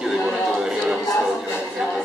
really want to do it anyway. I'm still, you know, get the,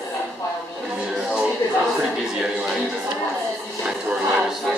yeah, I'm pretty busy anyway, you know, mentoring later, so.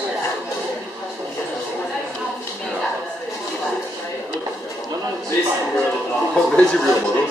Oh, there's your real model.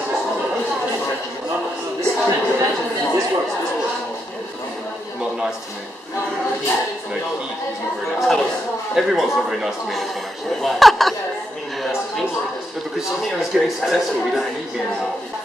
Not nice to me. No, he is not very nice to me. Everyone's not very nice to me in this one, actually. But because he's getting successful, he doesn't need me anymore.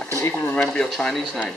I can even remember your Chinese name.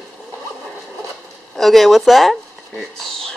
Okay, what's that? It's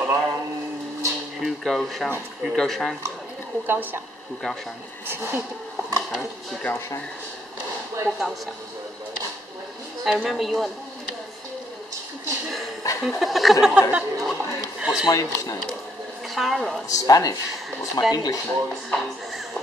Hugo Shang. Hugo Shang. Hu Gao Shang. Hu Gao Shang. Hu Gao Shang. Hu Gao Shang. I remember you. What's my English name? Carlos. Spanish. What's my Spanish. English name?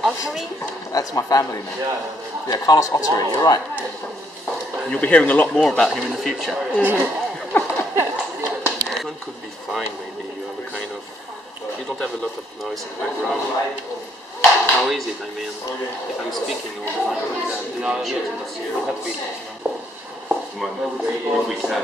Ottery. That's my family name. Yeah, Carlos Ottery, you're right. And you'll be hearing a lot more about him in the future. One could be fine, maybe you have a kind of. You don't have a lot of noise in the background. How is it? I mean, if I'm speaking all the time like that, no, you have to be. If we can.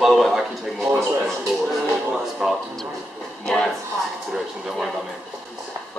By the way, I can take more time off than I thought. It's about my consideration, don't worry about me.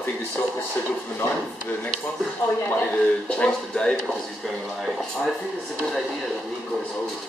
I think this talk was scheduled for the 9th, the next one. Oh, yeah. Might need to change the day because he's going to like. I think it's a good idea that Nico is always.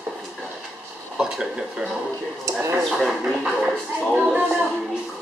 Okay, yeah, fair enough. Okay. And his friend Nico is always no, no, no. Nico.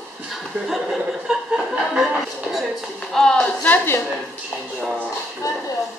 uh, Nadia. Nadia. Nadia.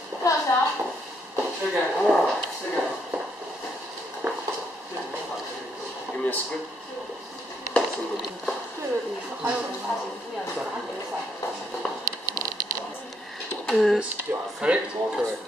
这个，这个。Give me a script. Somebody. Correct? Correct.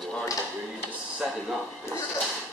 You're just setting up.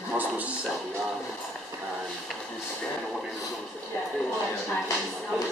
Cosmos is setting up. And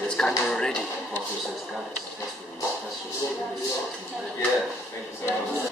It's kind of already. Cosmos says, guys, that's what that's Yeah, thank you so much.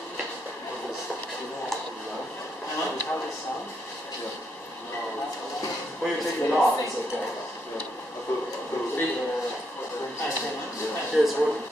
When you're taking it off, it's okay. Here's what.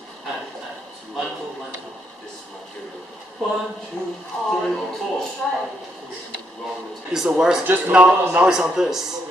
It's the worst. Just now, now it's on this.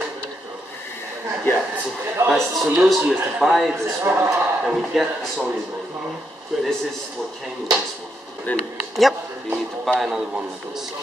Yeah. So my solution is to buy this one, and we get a solid one. This is what came with this one. Then Yep. you need to buy another one of those.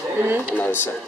Another set.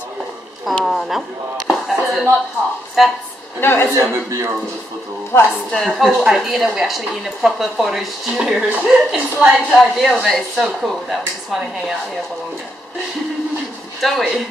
Uh, no. That's not hot. That's no, it's a, beer on the photo. plus the whole idea that we're actually in a proper photo studio. it's like the idea of it is so cool that we just want to hang out here for longer. Don't we?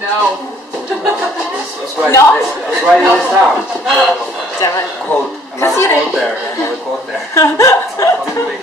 no. Let's write, No. this, let's write this down. Damn it. Quote. Because you didn't. there, another quote there.